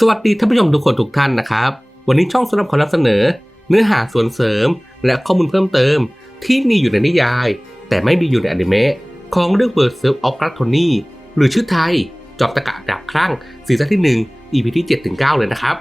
สวัสดีท่านผู้ชมทุกคนทุกท่านนะครับ วันนี้ช่องสำหรับขอนำเสนอ เนื้อหาส่วนเสริม และข้อมูลเพิ่มเติม ที่มีอยู่ในนิยาย แต่ไม่มีอยู่ในอนิเมะของเรื่อง w o r d Self of g l a t o n y หรือชื่อไทย จอบตะกะดับครั่งซีซั่นที่1 EP ที่7ถึง9เลยนะครับ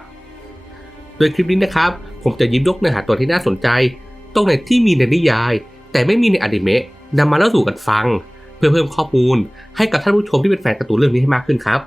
โดยคลิปนี้นะครับ ผมจะยิบยกเนื้อหาตัวที่น่าสนใจ ตรงไหนที่มีในนิยาย แต่ไม่มีในอนิเมะนำมาเล่าสู่กันฟัง เพื่อเพิ่มข้อมูลให้กับท่านผู้ชมที่เป็นแฟนการ์ตูนเรื่องนี้ให้มากขึ้นครับ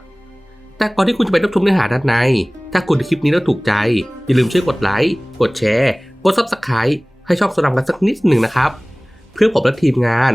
แต่ก่อนที่คุณจะไปรับชมเนื้อหาด้านใน ถ้าคุณดูคลิปนี้แล้วถูกใจ อย่าลืมช่วยกดไลค์ กดแชร์ กด Subscribe ให้ช่องสนามกันสักนิดหนึ่งนะครับ เพื่อผมและทีมงาน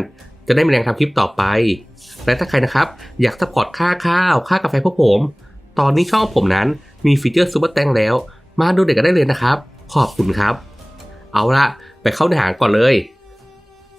จะได้มีแรงทำคลิปต่อไป และถ้าใครนะครับ อยากสปอร์ตค่าข้าว ค่ากาแฟพวกผม ตอนนี้ช่องผมนั้นมีฟีเจอร์ซูเปอร์แตงแล้ว มาดูเด็กกันได้เลยนะครับ ขอบคุณครับ เอาละไปเข้าเนื้อหาก่อนเลย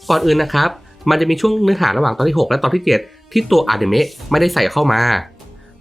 ก่อนอื่นนะครับ มันจะมีช่วงเนื้อหาระหว่างตอนที่ 6 และตอนที่ 7 ที่ตัวอนิเมะไม่ได้ใส่เข้ามา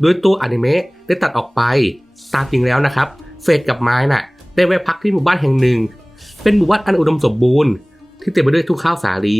โดยตัวอนิเมะได้ตัดออกไป ตามจริงแล้วนะครับ เฟดกับไม้น่ะได้แวะพักที่หมู่บ้านแห่งหนึ่ง เป็นหมู่บ้านอันอุดมสมบูรณ์ ที่เต็มไปด้วยทุ่งข้าวสาลี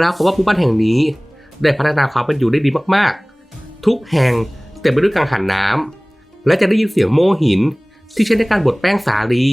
แล้วเขาว่าหมู่บ้านแห่งนี้ ได้พัฒนาความเป็นอยู่ได้ดีมากๆ ทุกแห่งเต็มไปด้วยกังหันน้ำและจะได้ยินเสียงโม่หิน ที่ใช้ในการบดแป้งสาลี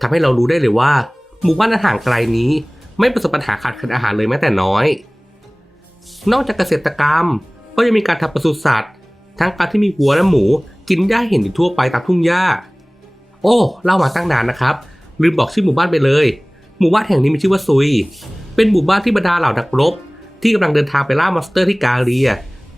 ทำให้เรารู้ได้เลยว่า หมู่บ้านอันห่างไกลนี้ ไม่ประสบปัญหาขาดแคลนอาหารเลยแม้แต่น้อย นอกจากเกษตรกรรมก็ยังมีการทำปศุสัตว์ ทั้งกาที่มีวัวและหมู กินหญ้าเห็นอยู่ทั่วไปตามทุ่งหญ้า โอ้เล่ามาตั้งนานนะครับ ลืมบอกชื่อหมู่บ้านไปเลย หมู่บ้านแห่งนี้มีชื่อว่าซุย เป็นหมู่บ้านที่บรรดาเหล่านักรบ ที่กำลังเดินทางไปล่ามอนสเตอร์ที่กาเลีย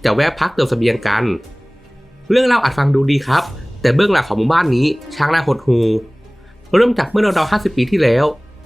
จะแวะพักเติมเสบียงกัน เรื่องเล่าอาจฟังดูดีครับ แต่เบื้องหลังของหมู่บ้านนี้ช่างน่าหดหูเริ่มจากเมื่อราวๆ50 ปีที่แล้ว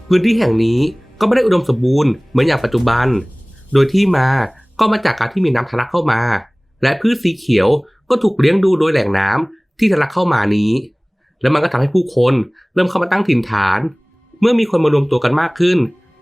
พื้นที่แห่งนี้ก็ไม่ได้อุดมสมบูรณ์เหมือนอย่างปัจจุบัน โดยที่มาก็มาจากการที่มีน้ำทะลักเข้ามา และพืชสีเขียวก็ถูกเลี้ยงดูโดยแหล่งน้ำที่ทะลักเข้ามานี้ และมันก็ทำให้ผู้คนเริ่มเข้ามาตั้งถิ่นฐาน เมื่อมีคนมารวมตัวกันมากขึ้น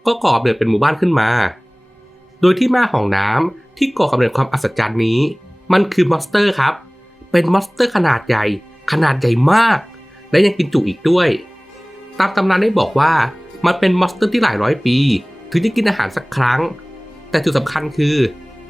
ก็ก่อเกิดเป็นหมู่บ้านขึ้นมา โดยที่มาของน้ำที่ก่อกำเนิดความอัศจรรย์นี้ มันคือมอนสเตอร์ครับ เป็นมอนสเตอร์ขนาดใหญ่ ขนาดใหญ่มาก และยังกินจุอีกด้วย ตามตำนานได้บอกว่ามันเป็นมอนสเตอร์ที่หลายร้อยปี ถึงจะกินอาหารสักครั้ง แต่จุดสำคัญคือ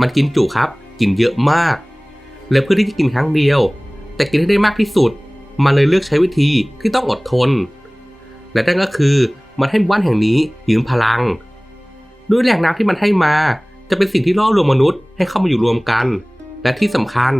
มันกินจุครับ กินเยอะมาก และเพื่อที่จะกินครั้งเดียว แต่กินให้ได้มากที่สุด มันเลยเลือกใช้วิธีที่ต้องอดทน และนั่นก็คือมันให้บ้านแห่งนี้ยืมพลัง ด้วยแหล่งน้ำที่มันให้มาจะเป็นสิ่งที่ล่อลวงมนุษย์ให้เข้ามาอยู่รวมกัน และที่สำคัญ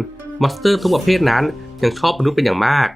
มอนสเตอร์ทุกประเภทนั้นยังชอบมนุษย์เป็นอย่างมาก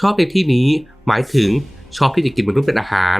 ชอบในที่นี้หมายถึงชอบที่จะกินมนุษย์เป็นอาหาร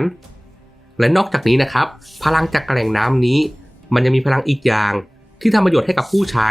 และนอกจากนี้นะครับ พลังจากแหล่งน้ำนี้ มันยังมีพลังอีกอย่าง ที่ทำประโยชน์ให้กับผู้ใช้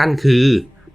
นั่นคือ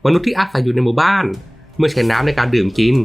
มนุษย์ที่อาศัยอยู่ในหมู่บ้าน เมื่อใช้น้ำในการดื่มกิน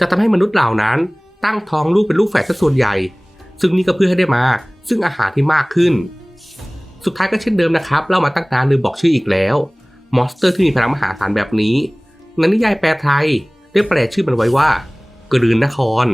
จะทำให้มนุษย์เหล่านั้นตั้งท้องลูกเป็นลูกแฝดซะส่วนใหญ่ ซึ่งนี่ก็เพื่อให้ได้มา ซึ่งอาหารที่มากขึ้น สุดท้ายก็เช่นเดิมนะครับเล่ามาตั้งนานลืมบอกชื่ออีกแล้วมอนสเตอร์ที่มีพลังมหาศาลแบบนี้ในนิยายแปลไทยได้แปลชื่อมันไว้ว่ากรืนนคร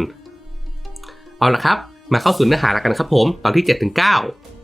เอาละครับ มาเข้าสู่เนื้อหาแล้วกันครับผม ตอนที่7ถึง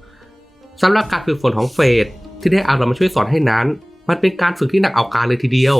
9สำหรับการฝึกฝนของเฟด ที่ได้เอาเรามาช่วยสอนให้นั้น มันเป็นการฝึกที่หนักเอาการเลยทีเดียว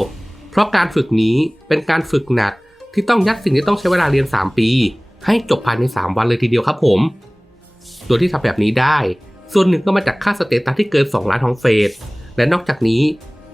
เพราะการฝึกนี้เป็นการฝึกหนักที่ต้องยัดสิ่งที่ต้องใช้เวลาเรียน 3 ปี ให้จบภายใน 3 วันเลยทีเดียวครับผมโดยที่ทำแบบนี้ได้ ส่วนหนึ่งก็มาจากค่าสเตตัสที่เกิน 2 ล้านของเฟดและนอกจากนี้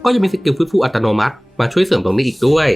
ก็ยังมีสกิลฟื้นฟูอัตโนมัติ มาช่วยเสริมตรงนี้อีกด้วย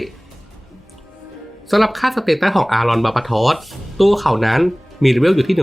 สำหรับค่าสเตตัสของอารอนบาปาทอสตัวเขานั้นมีเลเวลอยู่ที่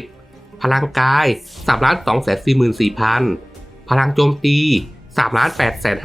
180 พลังกาย3ล้าน2 4 4 4 0 0 0 พลังโจมตี3ล้าน8 5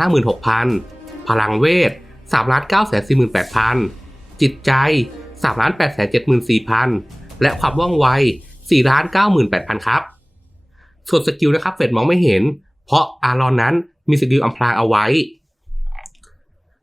6 0 0 0 พลังเวท3ล้าน9 4 8 0 0 0 จิตใจ3ล้าน8 7 4 0 0 0 และความว่องไว4ล้าน9 8 0 0 0 ครับ ส่วนสกิลนะครับเฟดมองไม่เห็น เพราะอารอนนั้นมีสกิลอำพรางเอาไว้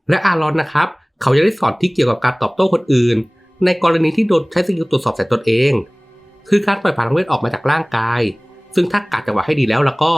และอารอนนะครับ เขายังได้สอนที่เกี่ยวกับการตอบโต้คนอื่น ในกรณีที่โดนใช้สกิลตรวจสอบใส่ตนเอง คือการปล่อยพลังเวทออกมาจากร่างกาย ซึ่งถ้ากัดจังหวะให้ดีแล้วแล้วก็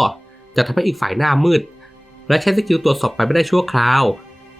จะทำให้อีกฝ่ายหน้ามืด และใช้สกิลตรวจสอบไปไม่ได้ชั่วคราว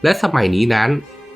และสมัยนี้นั้น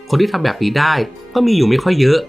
คนที่ทำแบบนี้ได้ก็มีอยู่ไม่ค่อยเยอะ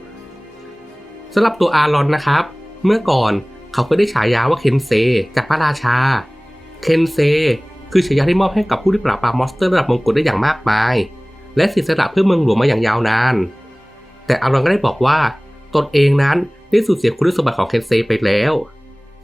สำหรับตัวอารอนนะครับ เมื่อก่อนเขาก็ได้ฉายาว่าเคนเซจากพระราชา เคนเซคือฉายาที่มอบให้กับผู้ที่ปราบปรามมอนสเตอร์ระดับมงกุฎได้อย่างมากมาย และเสียสละเพื่อเมืองหลวงมาอย่างยาวนาน แต่อารอนก็ได้บอกว่าตนเองนั้นได้สูญเสียคุณสมบัติของเคนเซไปแล้ว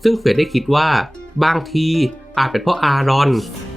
ซึ่งเฟดได้คิดว่า บางทีอาจเป็นเพราะอารอน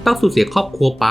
ต้องสูญเสียครอบครัวไป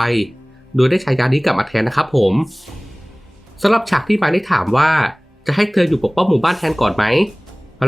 โดยได้ฉายานี้กลับมาแทนนะครับผมสำหรับฉากที่มาได้ถามว่าจะให้เธออยู่ปกป้องหมู่บ้านแทนก่อนไหม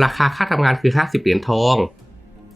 ราคาค่าทำงานคือ 50 เหรียญทอง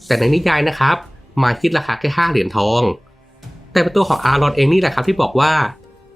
แต่ในนิยายนะครับมาคิดราคาแค่ 5 เหรียญทอง แต่เป็นตัวของอารอนเองนี่แหละครับที่บอกว่า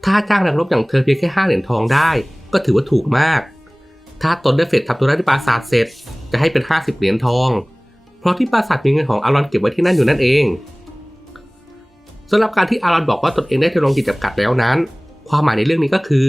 ถ้าจ้างนักรบอย่างเธอเพียงแค่ 5 เหรียญทองได้ ก็ถือว่าถูกมาก ถ้าตนได้เฟดทำตัวได้ที่ปราสาทเสร็จ จะให้เป็น 50 เหรียญทอง เพราะที่ปราสาทมีเงินของอารอนเก็บไว้ที่นั่นอยู่นั่นเองสำหรับการที่อารอนบอกว่าตนเองได้ทดลองกิจกรรมแล้วนั้น ความหมายในเรื่องนี้ก็คือ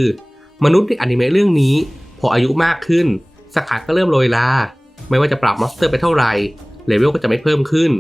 มนุษย์ในอนิเมะเรื่องนี้ พออายุมากขึ้นสกัดก็เริ่มโรยลาไม่ว่าจะปรับมอสเตอร์ไปเท่าไหร่เลเวลก็จะไม่เพิ่มขึ้น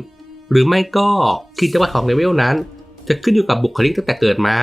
หรือไม่ก็ขีดจำกัดของเลเวลนั้น จะขึ้นอยู่กับบุคลิกตั้งแต่เกิดมา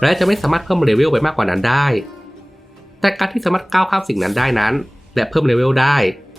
และจะไม่สามารถเพิ่มเลเวลไปมากกว่านั้นได้ แต่การที่สามารถก้าวข้ามสิ่งนั้นได้นั้น และเพิ่มเลเวลได้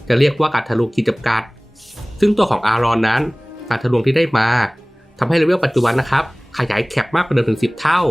จะเรียกว่าการทะลุขีดจำกัด ซึ่งตัวของอารอนนั้นการทะลวงที่ได้มาทำให้เลเวลปัจจุบันนะครับ ขยายแคปมากกว่าเดิมถึง 10 เท่า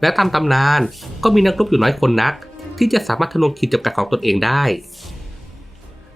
และตามตำนานก็มีนักรบอยู่น้อยคนนัก ที่จะสามารถทะลวงขีดจำกัดของตนเองได้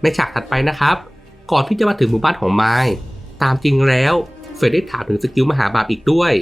ในฉากถัดไปนะครับ ก่อนที่จะมาถึงหมู่บ้านของไมล์ตามจริงแล้วเฟรดได้ถามถึงสกิลมหาบาปอีกด้วย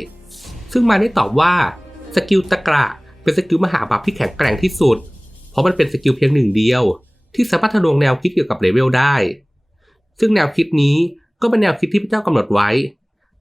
ซึ่งไมล์ได้ตอบว่าสกิลตะกระเป็นสกิลมหาบาปที่แข็งแกร่งที่สุด เพราะมันเป็นสกิลเพียงหนึ่งเดียว ที่สามารถทะลวงแนวคิดเกี่ยวกับเลเวลได้ ซึ่งแนวคิดนี้ก็เป็นแนวคิดที่พระเจ้ากำหนดไว้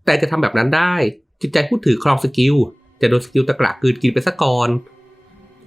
แต่จะทำแบบนั้นได้จิตใจผู้ถือครองสกิลจะโดนสกิลตะกระกืนกินไปซะก่อน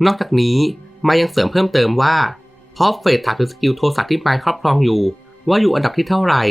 นอกจากนี้มายังเสริมเพิ่มเติมว่าเพราะเฟสถามถึงสกิลโทสะที่ไมค์ครอบครองอยู่ ว่าอยู่อันดับที่เท่าไหร่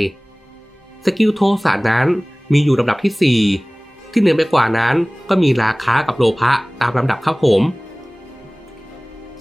สกิลโทสะนั้นมีอยู่ลำดับที่ 4 ที่เหนือไปกว่านั้นก็มีราคากับโลภะตามลำดับครับผม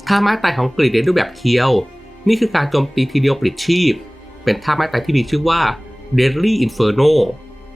ท่าไม้ตายของกรีดในรูปแบบเคียว นี่คือการโจมตีทีเดียวปลิดชีพ เป็นท่าไม้ตายที่มีชื่อว่า Deadly Inferno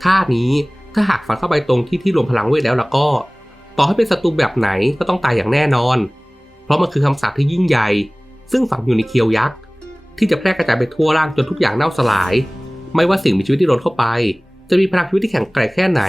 ท่านี้ถ้าหากฝันเข้าไปตรงที่ที่รวมพลังเวทแล้วแล้วก็ ต่อให้เป็นศัตรูแบบไหนก็ต้องตายอย่างแน่นอน เพราะมันคือคำสาปที่ยิ่งใหญ่ ซึ่งฝังอยู่ในเคียวยักษ์ที่จะแพร่กระจายไปทั่วร่างจนทุกอย่างเน่าสลาย ไม่ว่าสิ่งมีชีวิตที่โดนเข้าไป จะมีพลังชีวิตที่แข็งแกร่งแค่ไหน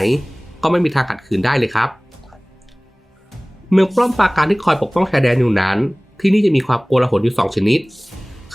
ก็ไม่มีทางขัดขืนได้เลยครับ เมืองปล้อมปราการที่คอยปกป้องชายแดนอยู่นั้น ที่นี่จะมีความโกลาหลอยู่ 2 ชนิด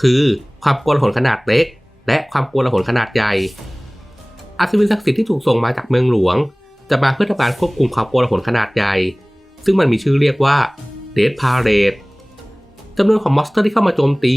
คือความโกลาหลขนาดเล็ก และความโกลาหลขนาดใหญ่อาศวินศักดิ์สิทธิ์ที่ถูกส่งมาจากเมืองหลวง จะมาเพื่อทำการควบคุมความโกลาหลขนาดใหญ่ ซึ่งมันมีชื่อเรียกว่าเดดพาเรดจำนวนของมอนสเตอร์ที่เข้ามาโจมตี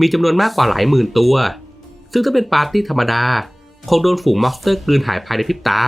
มีจำนวนมากกว่าหลายหมื่นตัว ซึ่งถ้าเป็นปาร์ตี้ธรรมดาคงโดนฝูงมอนสเตอร์กลืนหายภายในพริบตา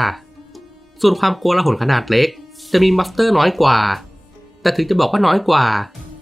ส่วนความโกลาหลขนาดเล็ก จะมีมอนสเตอร์น้อยกว่า แต่ถึงจะบอกว่าน้อยกว่า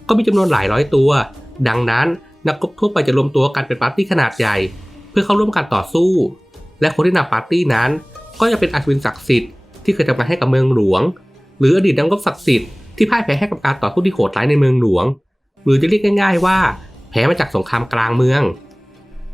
ก็มีจำนวนหลายร้อยตัว ดังนั้นนักรบทั่วไปจะรวมตัวกันเป็นปาร์ตี้ขนาดใหญ่ เพื่อเข้าร่วมการต่อสู้ และคนที่นำปาร์ตี้นั้น ก็จะเป็นอาชวินศักดิ์สิทธิ์ที่เคยทำงานให้กับเมืองหลวง หรืออดีตนักรบศักดิ์สิทธิ์ที่พ่ายแพ้ให้กับการต่อสู้ที่โหดร้ายในเมืองหลวง หรือจะเรียกง่าย ๆ ว่า แพ้มาจากสงครามกลางเมือง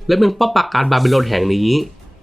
และเมืองป้อปราการบาบิโลนแห่งนี้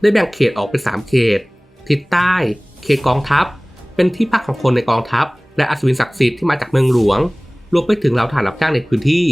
ได้แบ่งเขตออกเป็น 3 เขต ทิศใต้ เขตกองทัพ เป็นที่พักของคนในกองทัพ และอัศวินศักดิ์สิทธิ์ที่มาจากเมืองหลวง รวมไปถึงเหล่าทหารรับจ้างในพื้นที่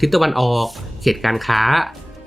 ทิศตะวันออก เขตการค้า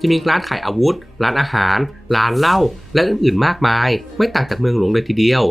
จะมีร้านขายอาวุธ ร้านอาหาร ร้านเหล้า และอื่นๆ มากมาย ไม่ต่างจากเมืองหลวงเลยทีเดียว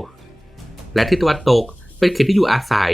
และทิศตะวันตกเป็นเขตที่อยู่อาศัย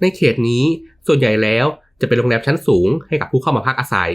ในเขตนี้ส่วนใหญ่แล้วจะเป็นโรงแรมชั้นสูงให้กับผู้เข้ามาพักอาศัย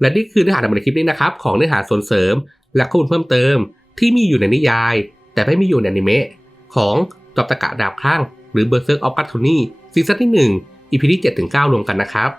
และนี่คือเนื้อหาในคลิปนี้นะครับ ของเนื้อหาส่วนเสริม และข้อมูลเพิ่มเติม ที่มีอยู่ในนิยาย แต่ไม่มีอยู่ในอนิเมะของจอบตะกะดาบข้าง หรือ Berserk of g a t o n y ซีซั่นที่1 EP ที่7ถึง9รวมกันนะครับ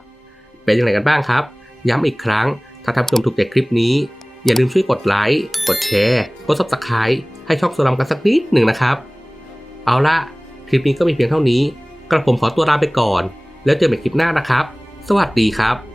เป็นอย่างไรกันบ้างครับ ย้ำอีกครั้ง ถ้าท่านผู้ชมถูกใจคลิปนี้ อย่าลืมช่วยกดไลค์กดแชร์กด Subscribe ให้ช่องสลัมกันสักนิดหนึ่งนะครับ เอาละคลิปนี้ก็มีเพียงเท่านี้ กระผมขอตัวลาไปก่อน แล้วเจอกันใหม่คลิปหน้านะครับ สวัสดีครับ